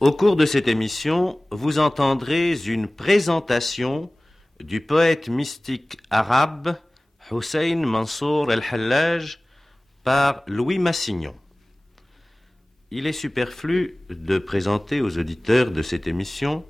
Au cours de cette émission, vous entendrez une présentation du poète mystique arabe Hussein Mansour el-Hallaj par Louis Massignon. Il est superflu de présenter aux auditeurs de cette émission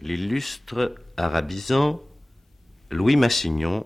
l'illustre arabisant Louis Massignon,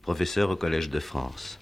professeur au Collège de France.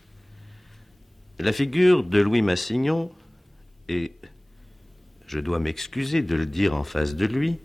La figure de Louis Massignon est, je dois m'excuser de le dire en face de lui,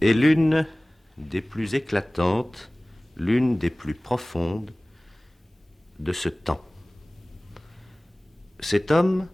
est l'une des plus éclatantes, l'une des plus profondes de ce temps. Cet homme,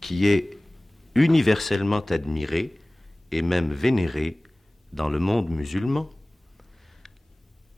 qui est universellement admiré et même vénéré dans le monde musulman,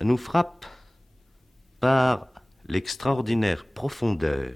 nous frappe par l'extraordinaire profondeur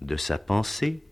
de sa pensée,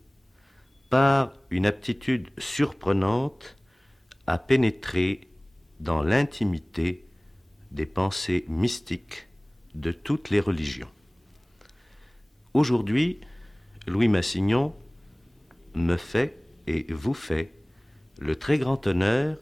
par une aptitude surprenante à pénétrer dans l'intimité des pensées mystiques de toutes les religions. Aujourd'hui, Louis Massignon me fait et vous fait le très grand honneur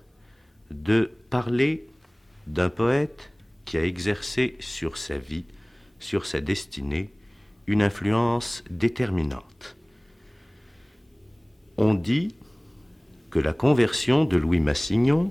de parler d'un poète qui a exercé sur sa vie, sur sa destinée, une influence déterminante. On dit que la conversion de Louis Massignon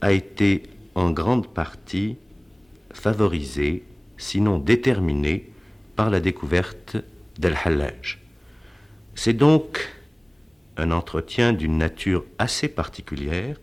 a été en grande partie favorisée, sinon déterminée, par la découverte d'El-Hallaj. C'est donc un entretien d'une nature assez particulière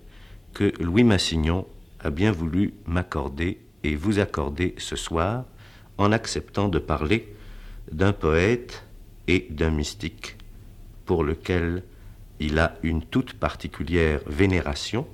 que Louis Massignon a bien voulu m'accorder et vous accorder ce soir en acceptant de parler d'un poète et d'un mystique pour lequel il a une toute particulière vénération,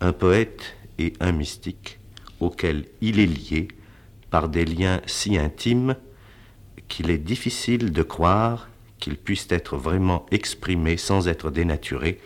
un poète et un mystique auquel il est lié par des liens si intimes qu'il est difficile de croire qu'ils puissent être vraiment exprimés sans être dénaturés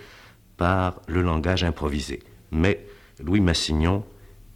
par le langage improvisé. Mais Louis Massignon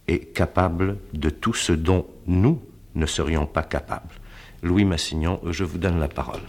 est capable de tout ce dont nous ne serions pas capables. Louis Massignon, je vous donne la parole.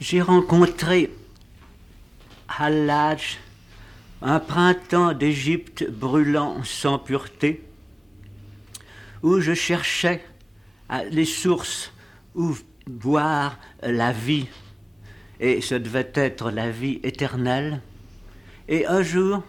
J'ai rencontré Hallaj, un printemps d'Égypte brûlant sans pureté, où je cherchais les sources où boire la vie, et ce devait être la vie éternelle. Et un jour,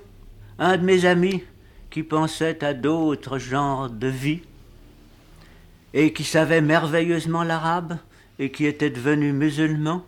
un de mes amis qui pensait à d'autres genres de vie, et qui savait merveilleusement l'arabe, et qui était devenu musulman,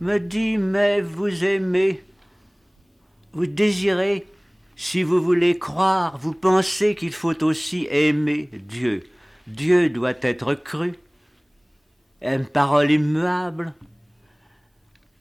me dit, mais vous aimez, vous désirez, si vous voulez croire, vous pensez qu'il faut aussi aimer Dieu. Dieu doit être cru une parole immuable.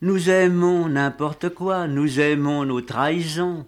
Nous aimons n'importe quoi, nous aimons nos trahisons.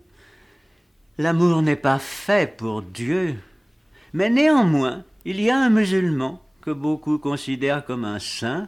L'amour n'est pas fait pour Dieu. Mais néanmoins, il y a un musulman que beaucoup considèrent comme un saint,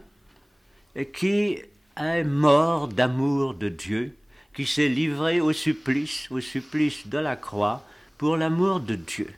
et qui est mort d'amour de Dieu, qui s'est livré au supplice, au supplice de la croix, pour l'amour de Dieu.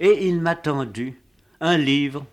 Et il m'a tendu un livre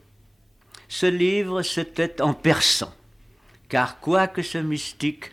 ce livre, c'était en persan, car quoique ce mystique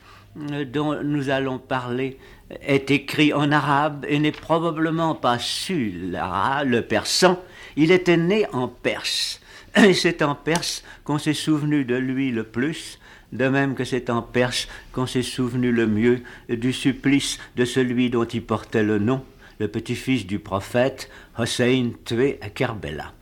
euh, dont nous allons parler est écrit en arabe et n'est probablement pas su le persan, il était né en Perse. Et c'est en Perse qu'on s'est souvenu de lui le plus, de même que c'est en Perse qu'on s'est souvenu le mieux du supplice de celui dont il portait le nom, le petit-fils du prophète, Hossein tué à Kerbela.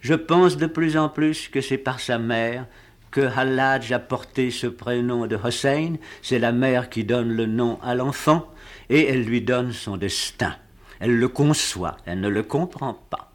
Je pense de plus en plus que c'est par sa mère que Hallaj a porté ce prénom de Hossein. C'est la mère qui donne le nom à l'enfant et elle lui donne son destin. Elle le conçoit, elle ne le comprend pas.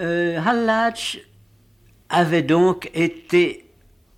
Euh, Hallaj avait donc été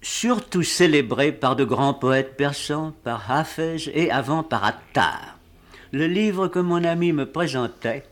surtout célébré par de grands poètes persans, par Hafez et avant par Attar. Le livre que mon ami me présentait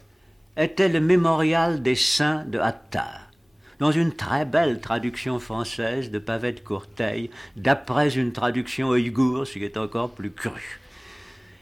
était le mémorial des saints de Attar, dans une très belle traduction française de Pavette Courteil, d'après une traduction ouïghour, ce qui est encore plus cru.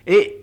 Et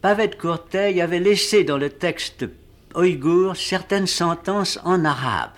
Pavette Courteil avait laissé dans le texte ouïghour certaines sentences en arabe,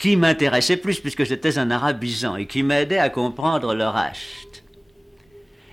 qui m'intéressaient plus puisque j'étais un arabisant et qui m'aidaient à comprendre le reste.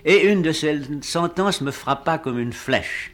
Et une de ces sentences me frappa comme une flèche.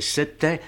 C'était.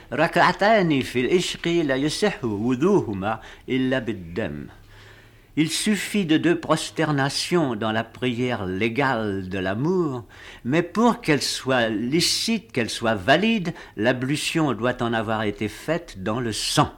Il suffit de deux prosternations dans la prière légale de l'amour, mais pour qu'elle soit licite, qu'elle soit valide, l'ablution doit en avoir été faite dans le sang.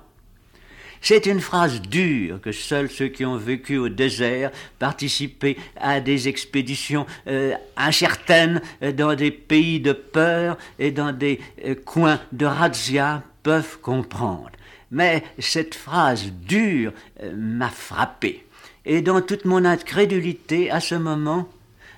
C'est une phrase dure que seuls ceux qui ont vécu au désert, participé à des expéditions euh, incertaines euh, dans des pays de peur et dans des euh, coins de razzia peuvent comprendre. Mais cette phrase dure m'a frappé. Et dans toute mon incrédulité à ce moment,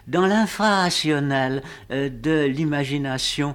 dans l'infrarationnel de l'imagination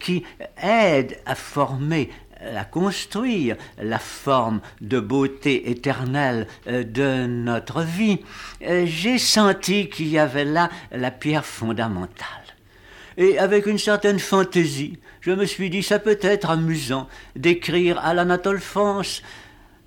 qui aide à former à construire la forme de beauté éternelle euh, de notre vie, euh, j'ai senti qu'il y avait là la pierre fondamentale. Et avec une certaine fantaisie, je me suis dit, ça peut être amusant d'écrire à l'Anatole France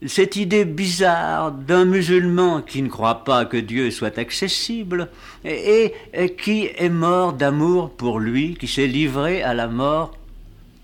cette idée bizarre d'un musulman qui ne croit pas que Dieu soit accessible et, et qui est mort d'amour pour lui, qui s'est livré à la mort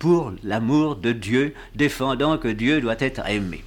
pour l'amour de Dieu, défendant que Dieu doit être aimé.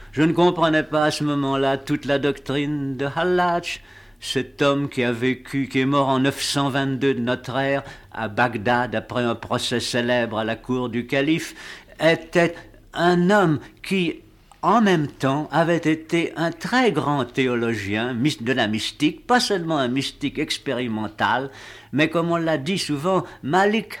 Je ne comprenais pas à ce moment-là toute la doctrine de Hallach, cet homme qui a vécu, qui est mort en 922 de notre ère à Bagdad après un procès célèbre à la cour du calife, était un homme qui en même temps, avait été un très grand théologien de la mystique, pas seulement un mystique expérimental, mais comme on l'a dit souvent, Malik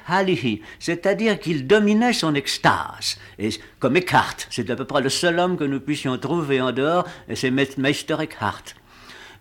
Halihi, c'est-à-dire qu'il dominait son extase. Et comme Eckhart, c'est à peu près le seul homme que nous puissions trouver en dehors, et c'est Meister Eckhart.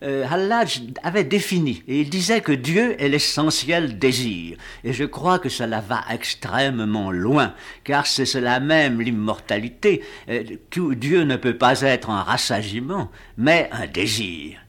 Euh, Hallaj avait défini, et il disait que Dieu est l'essentiel désir. Et je crois que cela va extrêmement loin, car c'est cela même l'immortalité. Euh, Dieu ne peut pas être un rassasiement, mais un désir.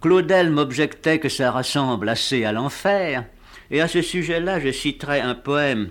Claudel m'objectait que ça ressemble assez à l'enfer, et à ce sujet-là, je citerai un poème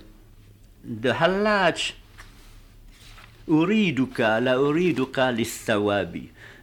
de Hallaj, Uriduka, la Uriduka.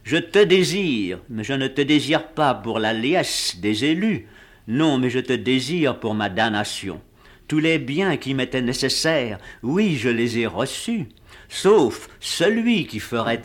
Je te désire, mais je ne te désire pas pour la liesse des élus. Non, mais je te désire pour ma damnation. Tous les biens qui m'étaient nécessaires, oui, je les ai reçus, sauf celui qui ferait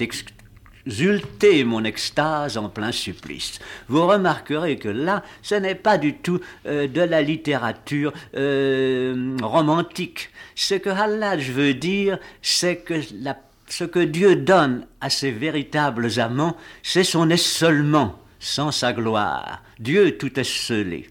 exulter mon extase en plein supplice. Vous remarquerez que là, ce n'est pas du tout euh, de la littérature euh, romantique. Ce que Hallaj veut dire, c'est que la ce que Dieu donne à ses véritables amants, c'est son essolement, sans sa gloire. Dieu tout esselé,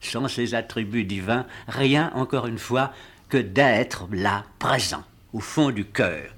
sans ses attributs divins, rien, encore une fois, que d'être là, présent, au fond du cœur.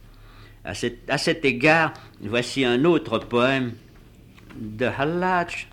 À cet, égard, voici un autre poème de Hallaj.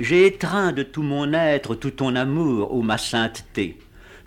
J'ai étreint de tout mon être tout ton amour, ô ma sainteté.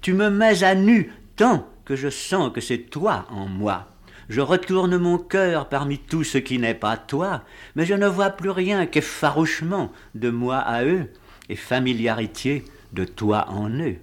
Tu me mets à nu tant que je sens que c'est toi en moi. Je retourne mon cœur parmi tout ce qui n'est pas toi, mais je ne vois plus rien qu'effarouchement de moi à eux et familiarité de toi en eux.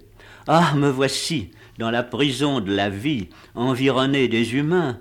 Ah, me voici dans la prison de la vie, environné des humains.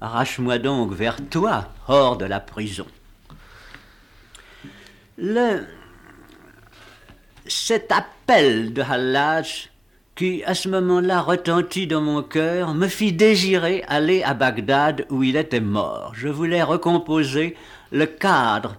Arrache-moi donc vers toi, hors de la prison. Le... Cet appel de Hallaj qui, à ce moment-là, retentit dans mon cœur, me fit désirer aller à Bagdad où il était mort. Je voulais recomposer le cadre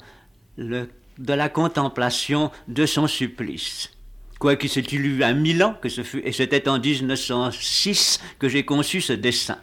de la contemplation de son supplice. Quoique s'est-il eu un mille ans que ce fut, et c'était en 1906 que j'ai conçu ce dessin.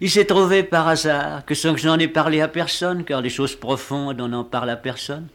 Il s'est trouvé par hasard que sans que j'en ai parlé à personne, car les choses profondes, on n'en parle à personne,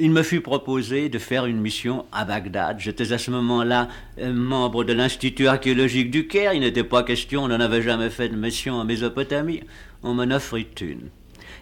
il me fut proposé de faire une mission à Bagdad. J'étais à ce moment-là euh, membre de l'Institut archéologique du Caire. Il n'était pas question, on n'en avait jamais fait de mission en Mésopotamie. On m'en offrit une.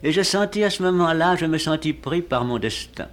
Et je sentis à ce moment-là, je me sentis pris par mon destin.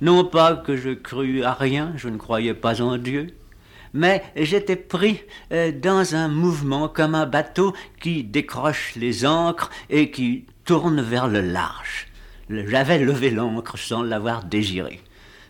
Non pas que je crus à rien, je ne croyais pas en Dieu, mais j'étais pris euh, dans un mouvement comme un bateau qui décroche les ancres et qui tourne vers le large. J'avais levé l'encre sans l'avoir désiré.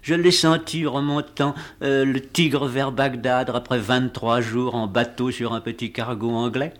Je l'ai senti remontant euh, le Tigre vers Bagdad après 23 jours en bateau sur un petit cargo anglais.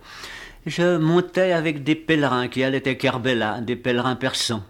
Je montais avec des pèlerins qui allaient à Kerbela, des pèlerins persans.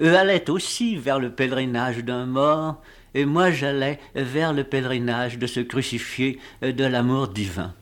Eux allaient aussi vers le pèlerinage d'un mort, et moi j'allais vers le pèlerinage de ce crucifié de l'amour divin.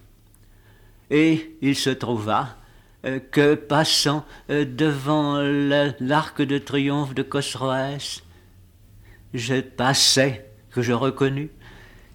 Et il se trouva euh, que passant euh, devant l'arc de triomphe de Cosroès, je passais, que je reconnus,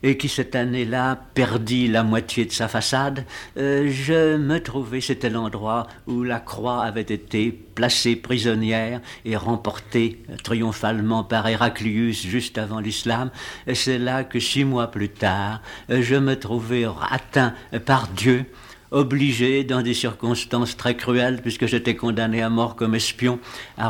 et qui cette année-là perdit la moitié de sa façade, euh, je me trouvais, c'était l'endroit où la croix avait été placée prisonnière et remportée triomphalement par Héraclius juste avant l'islam. C'est là que six mois plus tard, je me trouvais atteint par Dieu obligé, dans des circonstances très cruelles, puisque j'étais condamné à mort comme espion, à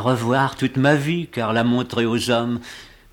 revoir toute ma vie, car la montrer aux hommes,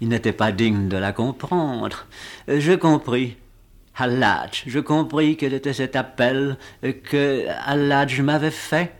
ils n'étaient pas dignes de la comprendre. Je compris. Hallaj, je compris quel était cet appel que Hallaj m'avait fait,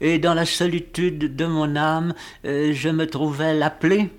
et dans la solitude de mon âme, je me trouvais l'appelé,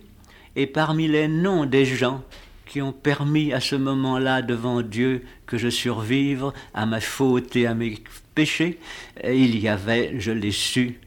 et parmi les noms des gens qui ont permis à ce moment-là devant Dieu que je survive à ma faute et à mes péchés, il y avait, je l'ai su,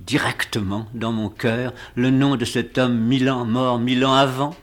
directement dans mon cœur, le nom de cet homme mille ans mort, mille ans avant,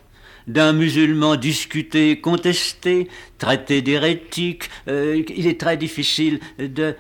d'un musulman discuté, contesté, traité d'hérétique. Euh, il est très difficile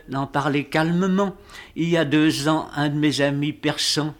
d'en parler calmement. Il y a deux ans, un de mes amis persans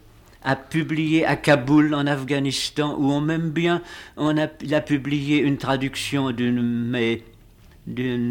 a publié à Kaboul, en Afghanistan, où on m'aime bien, on a, il a publié une traduction d'une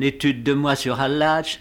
étude de moi sur Hallaj.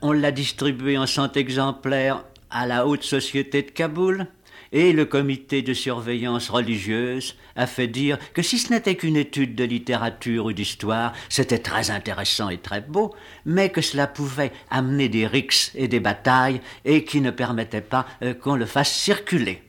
On l'a distribué en 100 exemplaires à la haute société de Kaboul. Et le comité de surveillance religieuse a fait dire que si ce n'était qu'une étude de littérature ou d'histoire, c'était très intéressant et très beau, mais que cela pouvait amener des rixes et des batailles et qui ne permettaient pas euh, qu'on le fasse circuler.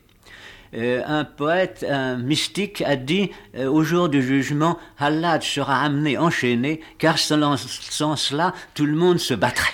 Euh, un poète, un mystique, a dit euh, au jour du jugement, Allah sera amené enchaîné, car selon, cela, tout le monde se battrait.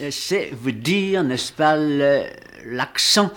Euh, c'est vous dire, n'est-ce pas, l'accent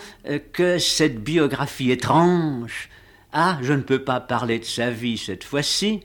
que cette biographie étrange ah, je ne peux pas parler de sa vie cette fois-ci,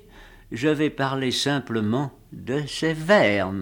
je vais parler simplement de ses vers.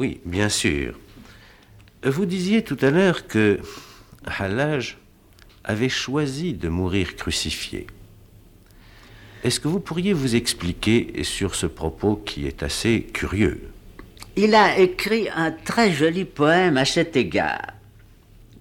Oui, bien sûr. Vous disiez tout à l'heure que Hallaj avait choisi de mourir crucifié. Est-ce que vous pourriez vous expliquer sur ce propos qui est assez curieux? Il a écrit un très joli poème à cet égard,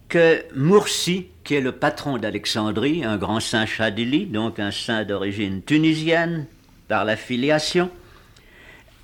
que Moursi, qui est le patron d'Alexandrie, un grand saint chadili, donc un saint d'origine tunisienne par la filiation,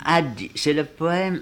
a dit, c'est le poème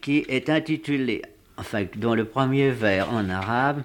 qui est intitulé enfin, dans le premier vers en arabe,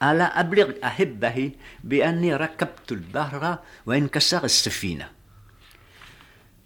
ahibbahi bi anni rakabtul bahra wa inkasar safina.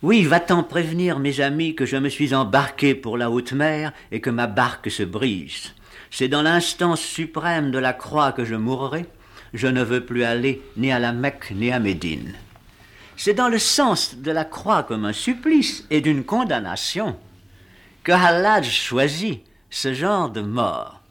Oui, va-t'en prévenir mes amis que je me suis embarqué pour la haute mer et que ma barque se brise. C'est dans l'instance suprême de la croix que je mourrai. Je ne veux plus aller ni à la Mecque ni à Médine. C'est dans le sens de la croix comme un supplice et d'une condamnation que Hallaj choisit ce genre de mort.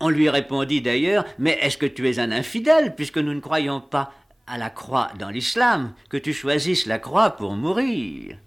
On lui répondit d'ailleurs, mais est-ce que tu es un infidèle, puisque nous ne croyons pas à la croix dans l'islam, que tu choisisses la croix pour mourir?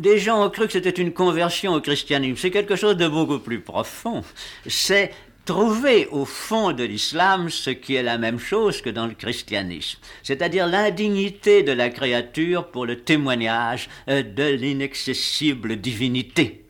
Des gens ont cru que c'était une conversion au christianisme. C'est quelque chose de beaucoup plus profond. C'est trouver au fond de l'islam ce qui est la même chose que dans le christianisme, c'est-à-dire l'indignité de la créature pour le témoignage euh, de l'inaccessible divinité.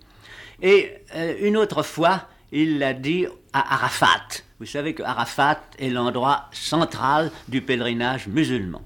Et euh, une autre fois, il l'a dit à Arafat. Vous savez que Arafat est l'endroit central du pèlerinage musulman.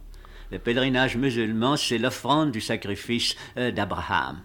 Le pèlerinage musulman, c'est l'offrande du sacrifice euh, d'Abraham.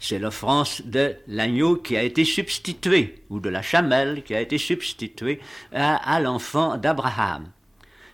C'est l'offrande de l'agneau qui a été substitué, ou de la chamelle qui a été substituée à, l'enfant d'Abraham.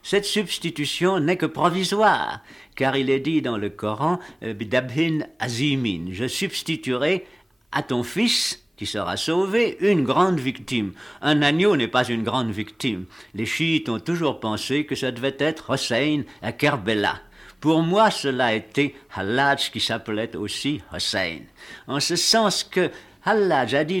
Cette substitution n'est que provisoire, car il est dit dans le Coran, euh, Bidabhin Azimin, je substituerai à ton fils qui sera sauvé une grande victime. Un agneau n'est pas une grande victime. Les chiites ont toujours pensé que ça devait être Hossein à Kerbela. Pour moi, cela été Hallaj qui s'appelait aussi Hossein. En ce sens que Hallaj a dit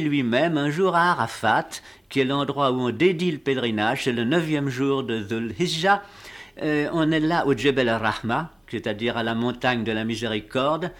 lui-même un jour à Arafat, qui est l'endroit où on dédie le pèlerinage, c'est le neuvième jour de Dhul euh, on est là au Jebel al-Rahma, c'est-à-dire à la montagne de la miséricorde,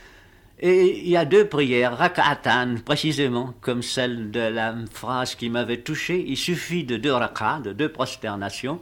Et il y a deux prières, rak'atan, précisément, comme celle de la phrase qui m'avait touché. Il suffit de deux rak'at, de deux prosternations.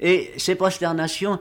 Et ces prosternations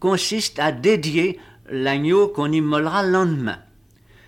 consistent à dédier l'agneau qu'on immolera le lendemain.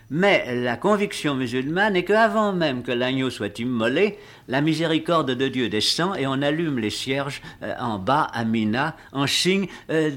Mais la conviction musulmane est qu'avant même que l'agneau soit immolé, la miséricorde de Dieu descend et on allume les cierges euh, en bas à Mina en signe euh,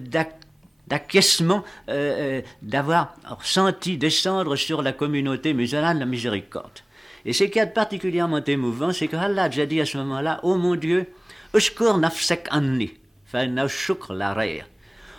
d'acquiescement, euh, d'avoir senti descendre sur la communauté musulmane la miséricorde. Et ce qui est particulièrement émouvant, c'est que Allah a dit à ce moment-là, Oh mon Dieu,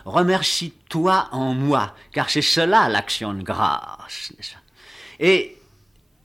Remercie-toi en moi, car c'est cela l'action de grâce et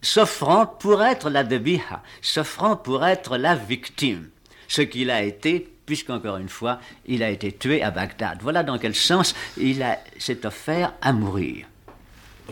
s'offrant pour être la debiha, s'offrant pour être la victime, ce qu'il a été, puisqu'encore une fois, il a été tué à Bagdad. Voilà dans quel sens il s'est offert à mourir.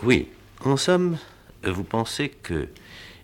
Oui, en somme, vous pensez que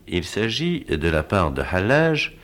il s'agit de la part de Hallaj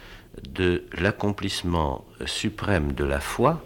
de l'accomplissement suprême de la foi,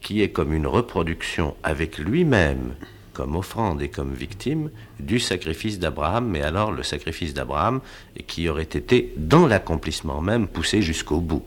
qui est comme une reproduction avec lui-même comme offrande et comme victime du sacrifice d'Abraham, mais alors le sacrifice d'Abraham qui aurait été dans l'accomplissement même poussé jusqu'au bout.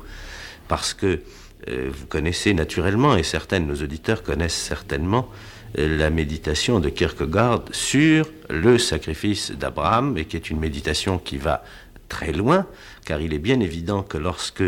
Parce que euh, vous connaissez naturellement, et certains de nos auditeurs connaissent certainement, euh, la méditation de Kierkegaard sur le sacrifice d'Abraham, et qui est une méditation qui va très loin, car il est bien évident que lorsque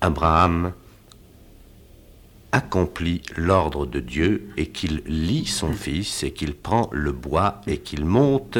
Abraham accomplit l'ordre de Dieu et qu'il lit son fils et qu'il prend le bois et qu'il monte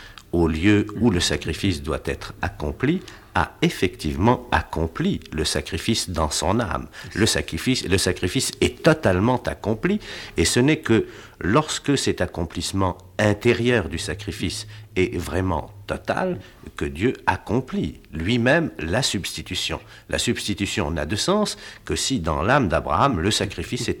au lieu où le sacrifice doit être accompli, a effectivement accompli le sacrifice dans son âme. Le sacrifice, le sacrifice est totalement accompli et ce n'est que lorsque cet accomplissement intérieur du sacrifice est vraiment total que Dieu accomplit lui-même la substitution. La substitution n'a de sens que si dans l'âme d'Abraham le sacrifice est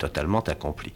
totalement accompli.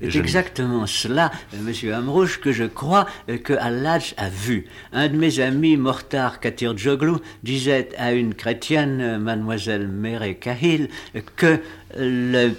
C'est exactement cela, euh, Monsieur Amrouche, que je crois euh, que Allah a vu. Un de mes amis, Mortar Katir Joglu, disait à une chrétienne, euh, Mademoiselle Mere Kahil, que le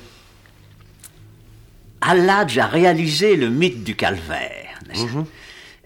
Allah a réalisé le mythe du calvaire. Mhm.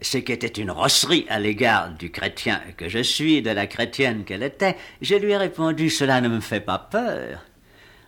Ce qui était une rosserie à l'égard du chrétien que je suis de la chrétienne qu'elle était, je lui ai répondu Cela ne me fait pas peur.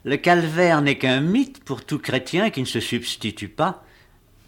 Le calvaire n'est qu'un mythe pour tout chrétien qui ne se substitue pas,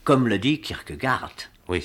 comme le dit Kierkegaard. Oui.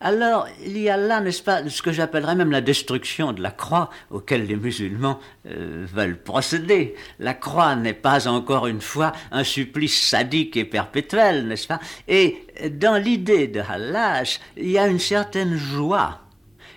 Alors, il y a là, n'est-ce pas, ce que j'appellerais même la destruction de la croix auquel les musulmans euh, veulent procéder. La croix n'est pas encore une fois un supplice sadique et perpétuel, n'est-ce pas? Et dans l'idée de Hallaj, il y a une certaine joie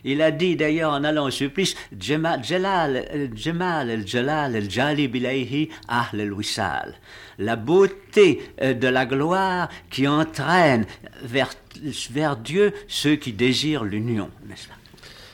il a dit d'ailleurs en allant au supplice, Jalal, La beauté euh, de la gloire qui entraîne vers, vers Dieu ceux qui désirent l'union, n'est-ce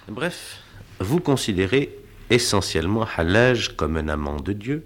Bref, vous considérez essentiellement Hallaj comme un amant de Dieu,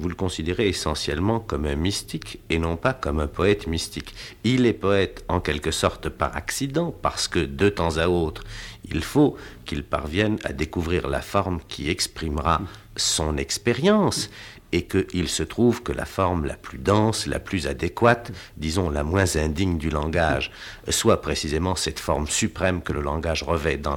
vous le considérez essentiellement comme un mystique et non pas comme un poète mystique. Il est poète en quelque sorte par accident, parce que de temps à autre, il faut qu'il parvienne à découvrir la forme qui exprimera son expérience et qu'il se trouve que la forme la plus dense, la plus adéquate, disons la moins indigne du langage, soit précisément cette forme suprême que le langage revêt dans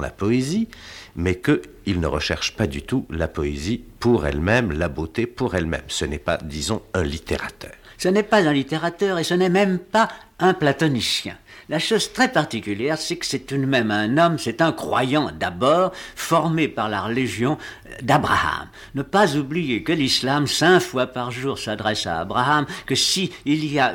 la poésie, mais qu'il ne recherche pas du tout la poésie pour elle-même, la beauté pour elle-même. Ce n'est pas, disons, un littérateur. Ce n'est pas un littérateur et ce n'est même pas un platonicien. La chose très particulière, c'est que c'est tout de même un homme, c'est un croyant d'abord, formé par la religion d'Abraham. Ne pas oublier que l'islam, cinq fois par jour, s'adresse à Abraham, que si il y a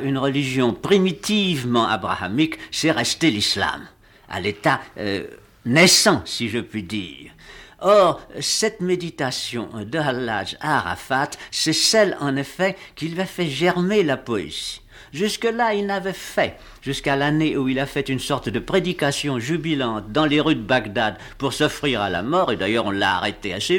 une religion primitivement abrahamique, c'est resté l'islam, à l'état euh, naissant, si je puis dire. Or, cette méditation de Hallaj Arafat, c'est celle, en effet, qui lui a fait germer la poésie. Jusque-là, il n'avait fait, jusqu'à l'année où il a fait une sorte de prédication jubilante dans les rues de Bagdad pour s'offrir à la mort, et d'ailleurs on l'a arrêté assez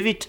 vite.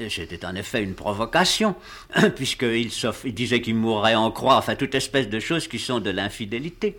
Euh, c'était en effet une provocation, puisqu'il il disait qu'il mourrait en croix, enfin toute espèce de choses qui sont de l'infidélité,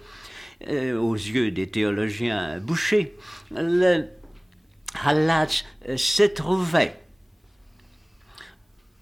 aux yeux des théologiens bouchés. Le Hallaj euh, se trouvait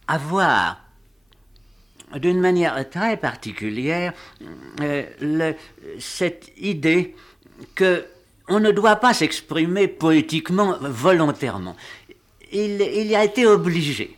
avoir d'une manière très particulière euh, cette idée que on ne doit pas s'exprimer poétiquement volontairement. Il, il y a été obligé.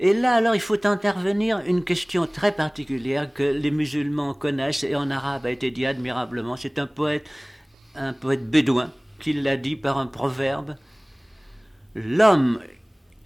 Et là, alors, il faut intervenir une question très particulière que les musulmans connaissent et en arabe a été dit admirablement. C'est un poète, un poète bédouin qui l'a dit par un proverbe. L'homme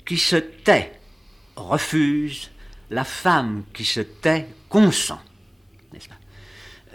qui se tait refuse, la femme qui se tait consent.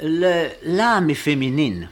L'âme est féminine.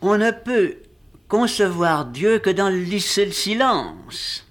On ne peut concevoir Dieu que dans le silence.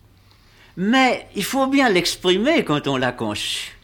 Mais il faut bien l'exprimer quand on l'a conçu.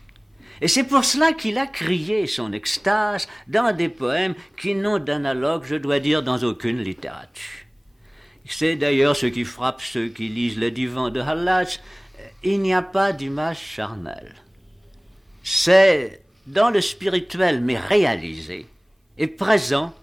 Et c'est pour cela qu'il a crié son extase dans des poèmes qui n'ont d'analogue, je dois dire, dans aucune littérature. C'est d'ailleurs ce qui frappe ceux qui lisent le divan de Hallaj. Il n'y a pas d'image charnelle. C'est dans le spirituel, mais réalisé et présent,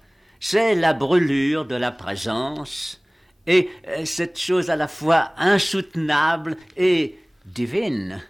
c'est la brûlure de la présence et euh, cette chose à la fois insoutenable et divine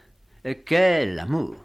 qu'est l'amour.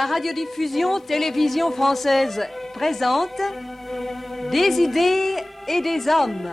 La radiodiffusion télévision française présente Des idées et des hommes.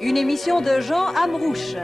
Une émission de Jean Amrouche.